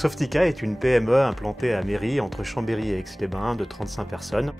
Softica est une PME implantée à Mairie entre Chambéry et Aix-les-Bains de 35 personnes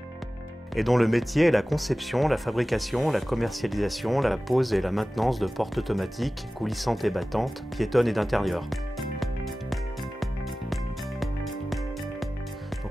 et dont le métier est la conception, la fabrication, la commercialisation, la pose et la maintenance de portes automatiques, coulissantes et battantes, piétonnes et d'intérieur.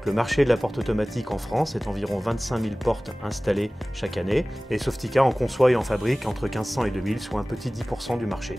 le marché de la porte automatique en France est environ 25 000 portes installées chaque année et Softica en conçoit et en fabrique entre 1500 et 2000, soit un petit 10% du marché.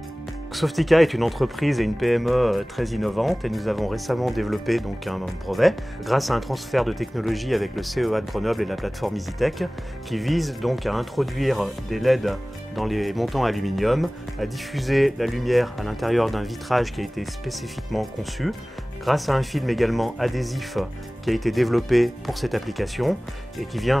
Softica est une entreprise et une PME euh, très innovante et nous avons récemment développé un brevet grâce à un transfert de technologie avec le CEA de Grenoble et la plateforme EasyTech qui vise donc à introduire des LED dans les montants aluminium, à diffuser la lumière à l'intérieur d'un vitrage qui a été spécifiquement conçu grâce à un film également adhésif qui a été développé pour cette application et qui vient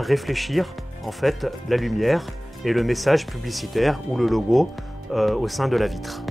réfléchir en fait la lumière et le message publicitaire ou le logo euh, au sein de la vitre.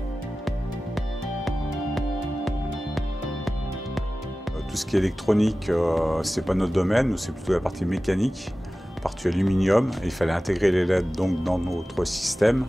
Tout ce qui est électronique, euh, c'est pas notre domaine, c'est plutôt la partie mécanique, partie aluminium. il fallait intégrer les LED donc dans notre système.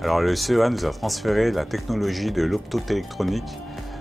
Alors le CEA nous a transféré la technologie de l'optotélectronique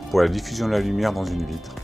pour la diffusion de la lumière dans une vitre.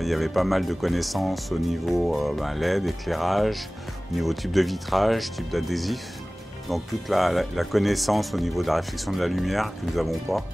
Il y avait pas mal de connaissances au niveau euh, ben, LED, éclairage, au niveau type de vitrage, type d'adhésif. Donc toute la, la connaissance au niveau de la réflexion de la lumière que nous n'avons pas.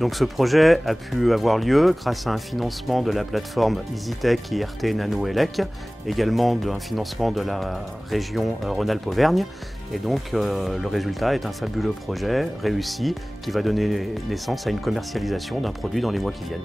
Donc ce projet a pu avoir lieu grâce à un financement de la plateforme EasyTech et RT Nano Elec, également d'un financement de la région euh, Rhône-Alpes-Auvergne. Et donc euh, le résultat est un fabuleux projet réussi qui va donner naissance à une commercialisation d'un produit dans les mois qui viennent.